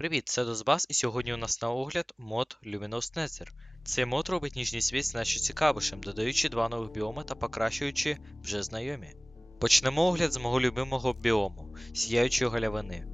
Привіт, це Дозбас, і сьогодні у нас на огляд мод Luminous Nether. Цей мод робить ніжній світ значно цікавішим, додаючи два нових біоми та покращуючи вже знайомі. Почнемо огляд з мого любимого біому сіяючої галявини.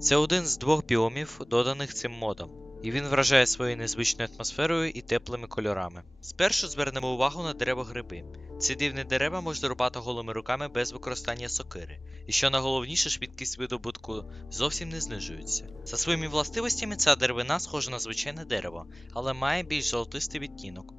Це один з двох біомів, доданих цим модом, і він вражає своєю незвичною атмосферою і теплими кольорами. Спершу звернемо увагу на дерева гриби. Ці дивні дерева можна рубати голими руками без використання сокири. І що найголовніше, швидкість видобутку зовсім не знижується. За своїми властивостями ця деревина схожа на звичайне дерево, але має більш золотистий відтінок.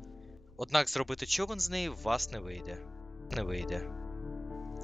Однак зробити човен з неї вас не вийде. Не вийде.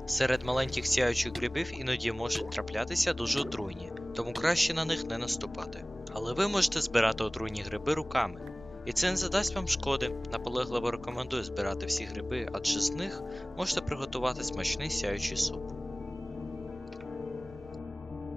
Серед маленьких сяючих грибів іноді можуть траплятися дуже отруйні, тому краще на них не наступати. Але ви можете збирати отруйні гриби руками. І це не задасть вам шкоди. Наполегливо рекомендую збирати всі гриби, адже з них можете приготувати смачний сяючий суп.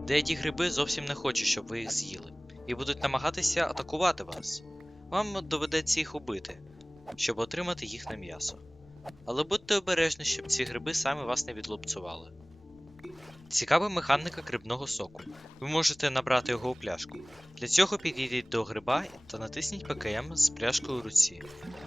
Деякі гриби зовсім не хочуть, щоб ви їх з'їли, і будуть намагатися атакувати вас. Вам доведеться їх убити, щоб отримати їхнє м'ясо. Але будьте обережні, щоб ці гриби самі вас не відлупцювали. Цікава механіка грибного соку. Ви можете набрати його у пляшку. Для цього підійдіть до гриба та натисніть ПКМ з пляшкою у руці.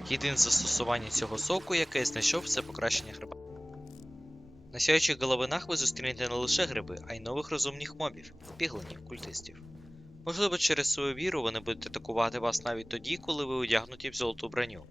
Єдине застосування цього соку, яке я знайшов, це покращення гриба. На сяючих головинах ви зустрінете не лише гриби, а й нових розумних мобів, піглинів, культистів. Можливо, через свою віру вони будуть атакувати вас навіть тоді, коли ви одягнуті в золоту броню.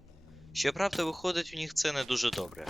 Щоправда, виходить у них це не дуже добре.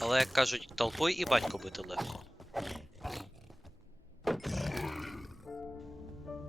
Але, як кажуть, толпою і батько бити легко.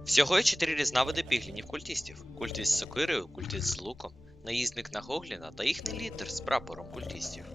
Всього є чотири різновиди піглінів культистів: культист з сокирою, культист з луком, наїзник на гогліна та їхній лідер з прапором культистів.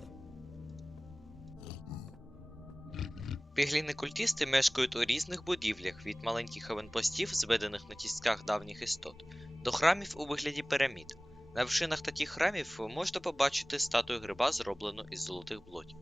Пігліни культісти мешкають у різних будівлях від маленьких авенпостів, зведених на тісках давніх істот, до храмів у вигляді пірамід. На вершинах таких храмів можете побачити статую гриба, зроблену із золотих блоків.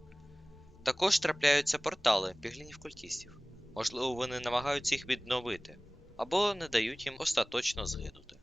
Також трапляються портали піглінів культістів. Можливо, вони намагаються їх відновити, або не дають їм остаточно згинути.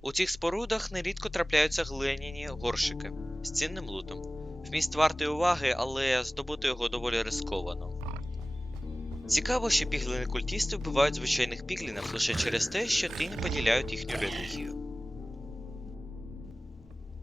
У цих спорудах нерідко трапляються глиняні горшики з цінним лутом. Вміст вартої уваги, але здобути його доволі рисковано. Цікаво, що піглини культісти вбивають звичайних піглінів лише через те, що ті не поділяють їхню релігію.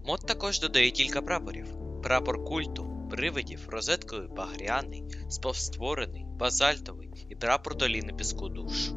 Мод також додає кілька прапорів: прапор культу, привидів, розеткою багряний, сповстворений, базальтовий і прапор доліни піску душ.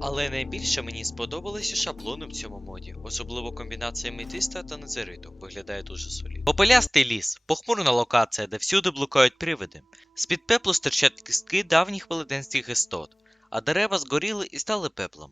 Але найбільше мені сподобалися шаблони в цьому моді, особливо комбінація метиста та незериту, виглядає дуже солідно. Попелястий ліс, похмурна локація, де всюди блукають привиди. З-під пеплу стирчать кістки давніх велетенських істот, а дерева згоріли і стали пеплом.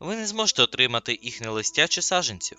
Ви не зможете отримати їхнє листя чи саженців.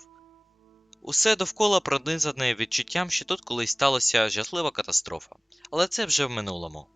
Усе довкола пронизане відчуттям, що тут колись сталася жахлива катастрофа, але це вже в минулому.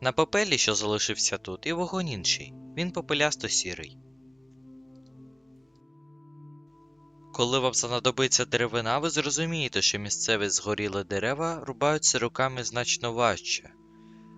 На попелі, що залишився тут, і вогонь інший, він попелясто сірий. Коли вам знадобиться деревина, ви зрозумієте, що місцеві згорілі дерева рубаються руками значно важче.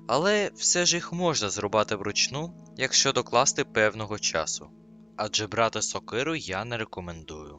Але все ж їх можна зрубати вручну, якщо докласти певного часу. Адже брати сокиру я не рекомендую.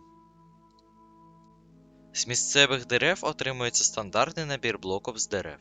З місцевих дерев отримується стандартний набір блоків з дерев.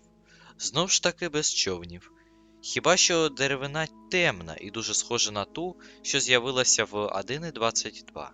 Знов ж таки без човнів. Хіба що деревина темна і дуже схожа на ту, що з'явилася в 1.22.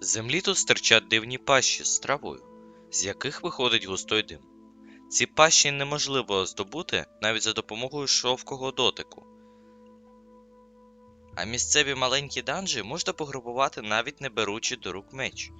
З землі тут стирчать дивні пащі з травою, з яких виходить густой дим. Ці пащі неможливо здобути навіть за допомогою шовкого дотику. А місцеві маленькі данжі можна пограбувати навіть не беручи до рук меч.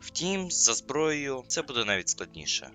Втім, за зброєю це буде навіть складніше.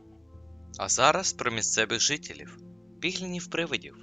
А зараз про місцевих жителів, піглінів привидів.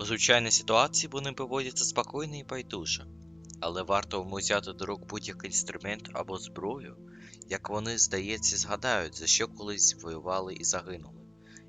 У звичайній ситуації вони поводяться спокійно і байдуже, але варто йому взяти до рук будь-який інструмент або зброю, як вони, здається, згадають, за що колись воювали і загинули,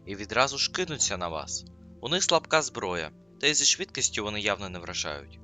і відразу ж кинуться на вас. У них слабка зброя, та й зі швидкістю вони явно не вражають.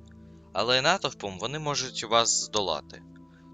Але натовпом вони можуть вас здолати.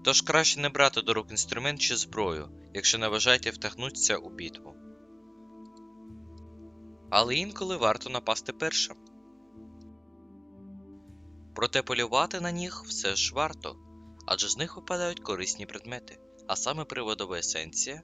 Тож краще не брати до рук інструмент чи зброю, якщо не бажаєте втягнутися у битву. Але інколи варто напасти першим. Проте полювати на них все ж варто, адже з них випадають корисні предмети, а саме приводова есенція.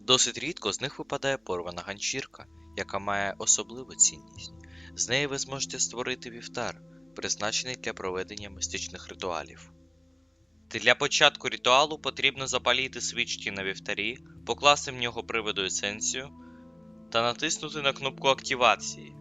Досить рідко з них випадає порвана ганчірка, яка має особливу цінність. З неї ви зможете створити вівтар, призначений для проведення містичних ритуалів. Для початку ритуалу потрібно запалити свічки на вівтарі, покласти в нього приводу есенцію та натиснути на кнопку активації.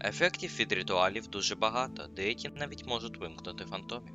Ефектів від ритуалів дуже багато, деякі навіть можуть вимкнути фантомів.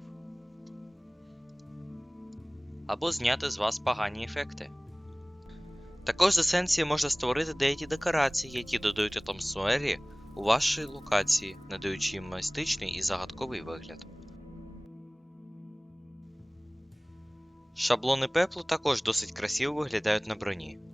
Або зняти з вас погані ефекти. Також з есенції можна створити деякі декорації, які додають атмосфері у вашій локації, надаючи їм містичний і загадковий вигляд. Шаблони пеплу також досить красиво виглядають на броні.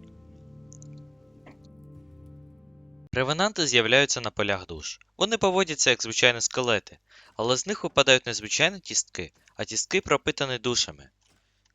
Ревенанти з'являються на полях душ. Вони поводяться як звичайні скелети, але з них випадають не звичайні тістки, а тістки пропитані душами.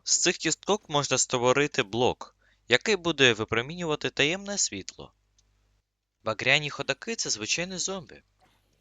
З цих тісток можна створити блок, який буде випромінювати таємне світло. Багряні ходаки це звичайні зомбі.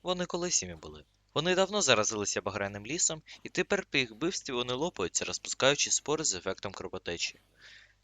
Вони колись були. Вони давно заразилися багряним лісом, і тепер при їх вбивстві вони лопаються, розпускаючи спори з ефектом кровотечі.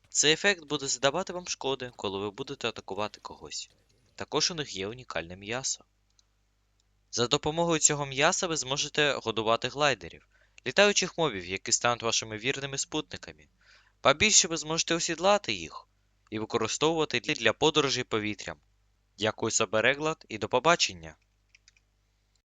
Цей ефект буде задавати вам шкоди, коли ви будете атакувати когось. Також у них є унікальне м'ясо. За допомогою цього м'яса ви зможете годувати глайдерів, літаючих мобів, які стануть вашими вірними спутниками. Побільше ви зможете осідлати їх і використовувати для подорожей повітрям. Дякую за переклад і до побачення!